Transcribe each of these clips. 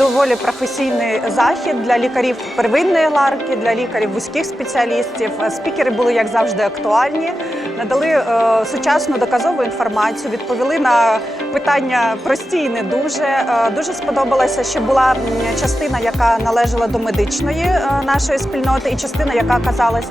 доволі професійний захід для лікарів первинної ларки, для лікарів вузьких спеціалістів. Е, Спікери були як завжди актуальні, надали е, сучасну доказову інформацію, відповіли на питання прості і не дуже. Е, дуже сподобалося, що була частина, яка належала до медичної нашої спільноти, і частина, яка казалась,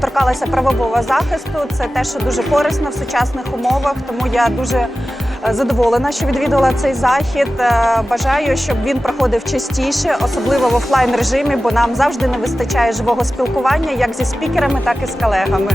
торкалася правового захисту. Це те, що дуже корисно в сучасних умовах. Тому я дуже задоволена, що відвідала цей захід. Е, Бажаю, щоб він проходив частіше, особливо в офлайн режимі, бо нам завжди не вистачає живого спілкування як зі спікерами, так і з колегами.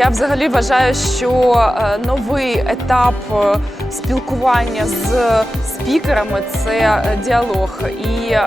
Я взагалі вважаю, що е, новий етап е, спілкування з спікерами це е, діалог. І е,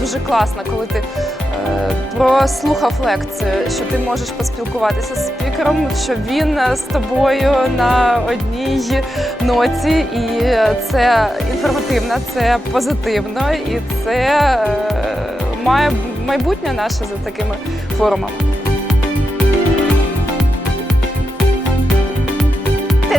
дуже класно, коли ти е, прослухав лекцію, що ти можеш поспілкуватися з спікером, що він е, з тобою на одній ноті, і е, це інформативно, це позитивно, і це е, має майбутнє наше за такими форумами.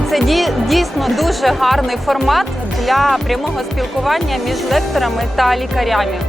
Це дій- дійсно дуже гарний формат для прямого спілкування між лекторами та лікарями.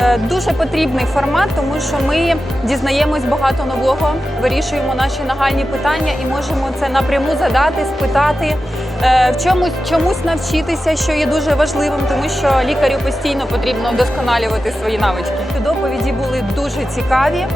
Е, Дуже потрібний формат, тому що ми дізнаємось багато нового, вирішуємо наші нагальні питання і можемо це напряму задати, спитати, е, в чомусь чомусь навчитися, що є дуже важливим, тому що лікарю постійно потрібно вдосконалювати свої навички. Доповіді були дуже цікаві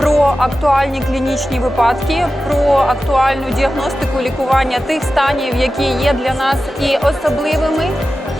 про актуальні клінічні випадки, про актуальну діагностику лікування тих станів, які є для нас і особливими,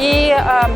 і ем,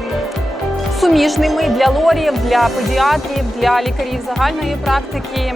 суміжними для лорів, для педіатрів, для лікарів загальної практики. Е,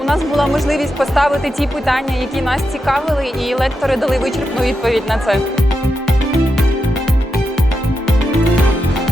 у нас була можливість поставити ті питання, які нас цікавили, і лектори дали вичерпну відповідь на це.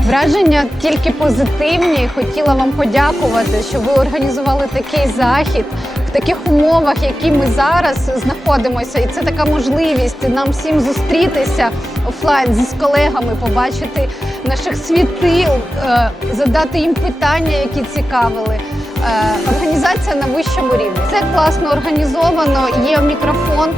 Враження тільки позитивні. Хотіла вам подякувати, що ви організували такий захід в таких умовах, які ми зараз знаходимося. І це така можливість нам всім зустрітися офлайн з колегами, побачити наших світил, е, задати їм питання, які цікавили. Е, Організація на вищому рівні. Це класно організовано. Є мікрофон,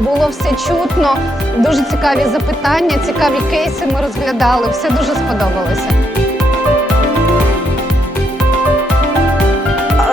було все чутно. Дуже цікаві запитання, цікаві кейси ми розглядали. Все дуже сподобалося.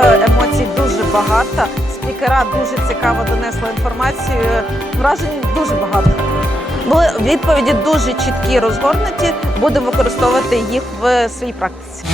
Е, Емоцій дуже багато. Спікера дуже цікаво донесли інформацію. Вражень дуже багато. Були відповіді дуже чіткі, розгорнуті. Будемо використовувати їх в своїй практиці.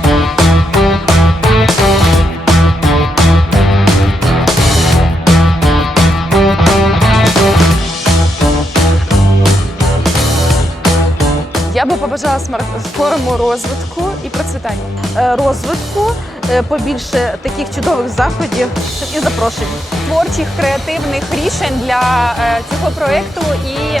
Побажала смарт-форуму розвитку і процвітання. Е, Розвитку е, побільше таких чудових заходів і запрошень. Творчих креативних рішень для е, цього проекту і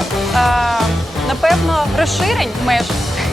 напевно розширень меж.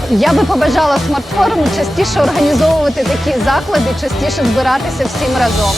Я би побажала смартфоруму частіше організовувати такі заклади, частіше збиратися всім разом.